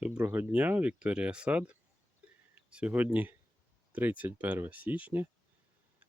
Доброго дня, Вікторія Сад. Сьогодні 31 січня,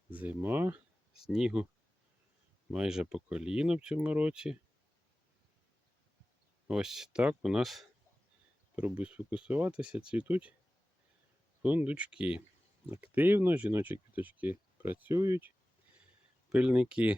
зима, снігу майже по коліно в цьому році. Ось так у нас пробую сфокусуватися, цвітуть фундучки. Активно, жіночі квіточки працюють, пильники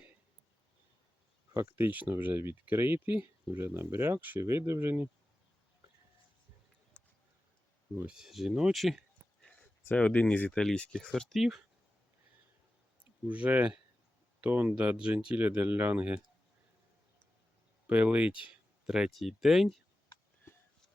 фактично вже відкриті, вже набрякші, видовжені. Ось жіночі. Це один із італійських сортів. Уже Тонда Джентіле дель Лянге пилить третій день.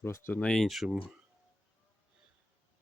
Просто на іншому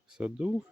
саду.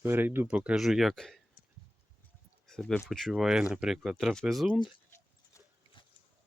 Перейду, покажу, як себе почуває, наприклад, трапезунд.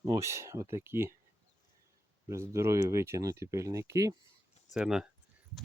Ось отакі вже здорові витягнуті пильники. Це на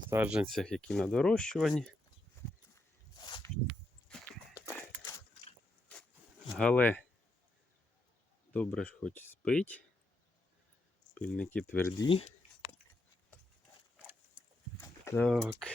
саджанцях, які на дорощуванні. Гале добре ж хоч спить. Пильники тверді. Так.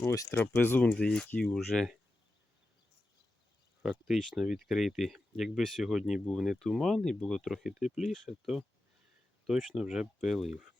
Ось трапезунди, які вже фактично відкриті. Якби сьогодні був не туман і було трохи тепліше, то точно вже пилив.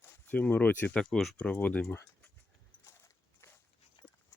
В цьому році також проводимо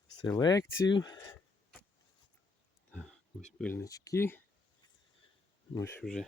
селекцію. Ось пильнички. Ось вже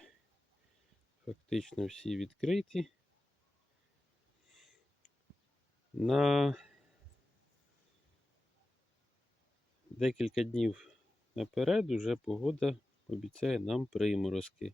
фактично всі відкриті. На декілька днів наперед уже погода обіцяє нам приморозки.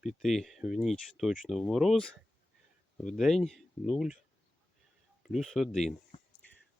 Піти в ніч точно в мороз, в день 0 плюс 1.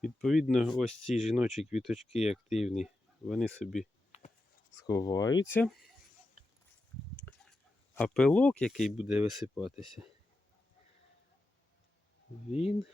Відповідно, ось ці жіночі квіточки активні, вони собі сховаються. А пилок, який буде висипатися, він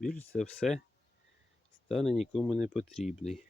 більш за все стане нікому не потрібний.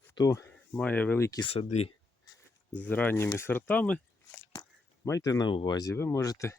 Хто має великі сади з ранніми сортами, майте на увазі, ви можете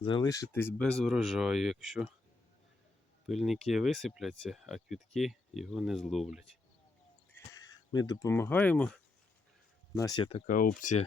залишитись без врожаю, якщо пильники висипляться, а квітки його не зловлять. Ми допомагаємо. У нас є така опція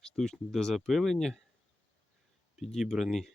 штучні до запилення. Підібрані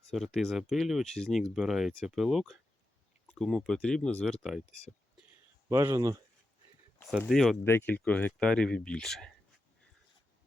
сорти запилювачі, з них збирається пилок. Кому потрібно, звертайтеся. Бажано сади от декілька гектарів і більше.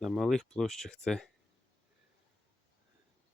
На малих площах це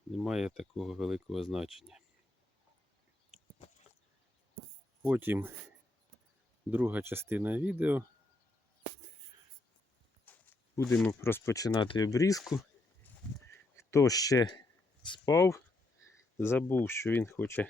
не має такого великого значення. Потім друга частина відео. Будемо розпочинати обрізку. Хто ще спав, забув, що він хоче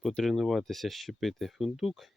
потренуватися щепити фундук,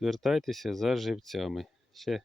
звертайтеся за живцями. Ще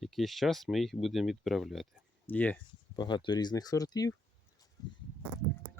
якийсь час ми їх будемо відправляти. Є багато різних сортів.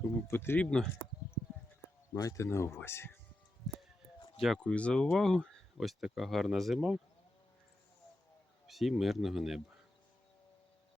Кому потрібно, майте на увазі. Дякую за увагу. Ось така гарна зима. Всім мирного неба.